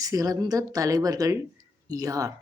சிறந்த தலைவர்கள் யார்?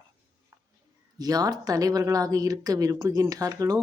யார் தலைவர்களாக இருக்க விரும்புகின்றார்களோ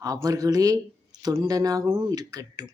அவர்களே தொண்டனாகவும் இருக்கட்டும்.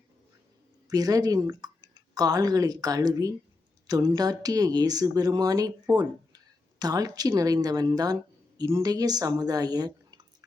பிறரின் கால்களை கழுவி தொண்டாற்றிய இயேசு பெருமானைப் போல் தாழ்ச்சி நிறைந்தவன்தான் இன்றைய சமுதாய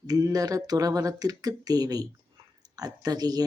இல்லற துறவரத்திற்கு தேவை. அத்தகைய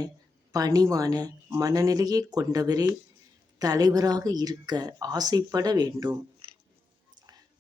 பணிவான மனநிலையை கொண்டவரே தலைவராக இருக்க ஆசைப்பட வேண்டும்.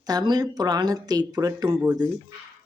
தமிழ் புராணத்தை புரட்டும்போது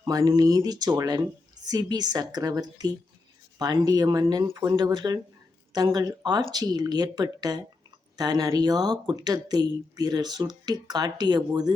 மனுநீதி சோழன் சிபி சக்கரவர்த்தி பாண்டிய மன்னன் போன்றவர்கள் தங்கள் ஆட்சியில் ஏற்பட்ட தனறியா அறியா குற்றத்தை பிறர் சுட்டி காட்டியபோது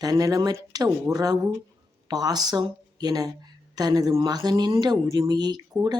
தன்னலமற்ற உறவு பாசம் என தனது மகனென்ற உரிமையை கூட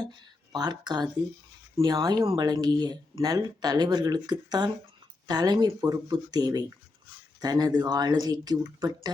பார்க்காது. நியாயம் வழங்கிய நல் தலைவர்களுக்குத்தான் தலைமை பொறுப்பு தேவை. தனது ஆளுகைக்கு உட்பட்ட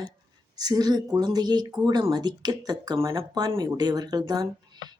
சிறு குழந்தையை கூட மதிக்கத்தக்க மனப்பான்மை உடையவர்கள்தான்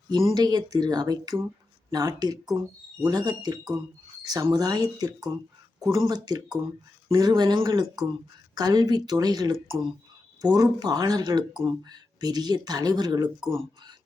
இன்றைய திரு அவைக்கும் நாட்டிற்கும் உலகத்திற்கும் சமுதாயத்திற்கும் குடும்பத்திற்கும் நிறுவனங்களுக்கும் கல்வி துறைகளுக்கும் பொறுப்பாளர்களுக்கும் பெரிய தலைவர்களுக்கும்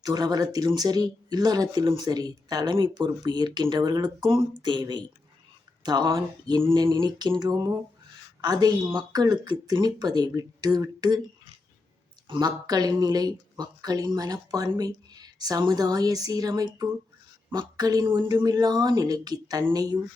துறவரத்திலும் சரி இல்லறத்திலும் சரி தலைமை பொறுப்பு ஏற்கின்றவர்களுக்கும் தேவை. தான் என்ன நினைக்கின்றோமோ அதை மக்களுக்கு திணிப்பதை விட்டுவிட்டு மக்களின் நிலை மக்களின் மனப்பான்மை சமுதாய சீரமைப்பு மக்களின் ஒன்றுமில்லா நிலைக்கு தன்னையும்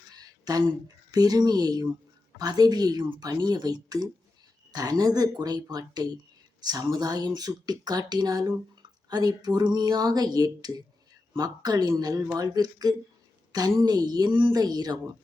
தன் பெருமையையும் பதவியையும் பணிய வைத்து தனது குறைபாட்டை சமுதாயம் சுட்டிக்காட்டினாலும் அதை பொறுமையாக ஏற்று மக்களின் நல்வாழ்விற்கு தன்னை எந்த இரவும்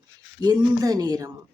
எந்த நேரமும்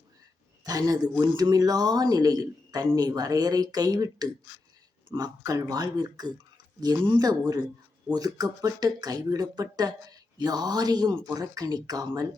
தனது ஒன்றுமில்லா நிலையில் தன்னை வரையறை கைவிட்டு மக்கள் வாழ்விற்கு எந்த ஒரு ஒதுக்கப்பட்ட கைவிடப்பட்ட யாரையும் புறக்கணிக்காமல்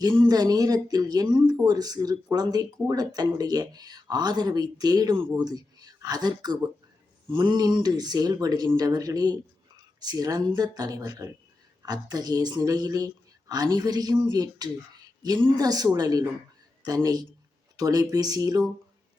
எந்த நேரத்தில் எந்த ஒரு சிறு குழந்தை கூட தன்னுடைய ஆதரவை தேடும்போது அதற்கு முன்னின்று செயல்படுகின்றவர்களே சிறந்த தலைவர்கள். அத்தகைய நிலையிலே அனைவரையும் ஏற்று எந்த சூழலிலும் தன்னை தொலைபேசியிலோ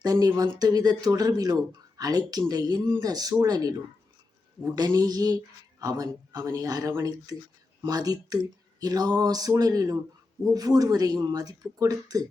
தன்னை மத்தவித தொடர்பிலோ அழைக்கின்ற எந்த சூழலிலும் உடனேயே அவன் அவனை அரவணைத்து மதித்து எல்லா சூழலிலும் ஒவ்வொருவரையும் மதிப்பு கொடுத்து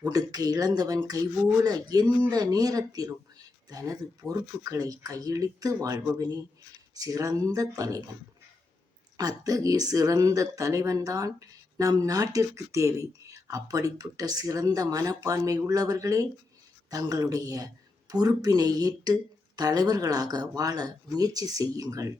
உடுக்க இழந்தவன் கைபோல எந்த நேரத்திலும் தனது பொறுப்புகளை கையளித்து வாழ்பவனே சிறந்த தலைவன். அத்தகைய சிறந்த தலைவன்தான் நம் நாட்டிற்கு தேவை. அப்படிப்பட்ட சிறந்த மனப்பான்மை உள்ளவர்களே தங்களுடைய பொறுப்பினை ஏற்று தலைவர்களாக வாழ முயற்சி செய்யுங்கள்.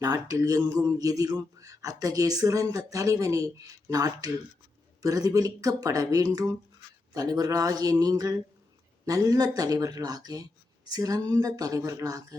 நாட்டில் எங்கும் எதிலும் அத்தகைய சிறந்த தலைவனே நாட்டில் பிரதிபலிக்கப்பட வேண்டும். தலைவர்களாகிய நீங்கள் நல்ல தலைவர்களாக சிறந்த தலைவர்களாக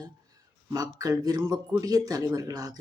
மக்கள் விரும்பக்கூடிய தலைவர்களாக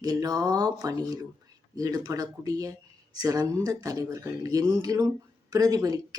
எல்லா பணியிலும் ஈடுபடக்கூடிய சிறந்த தலைவர்கள் எங்கிலும் பிரதிபலிக்க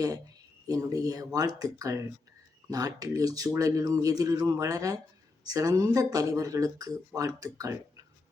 என்னுடைய வாழ்த்துக்கள். நாட்டில் எச்சூழலிலும் எதிரிலும் வளர சிறந்த தலைவர்களுக்கு வாழ்த்துக்கள்.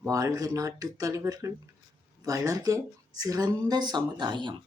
வாழ்க நாட்டு தலைவர்கள் வளர்க சிறந்த சமுதாயம்.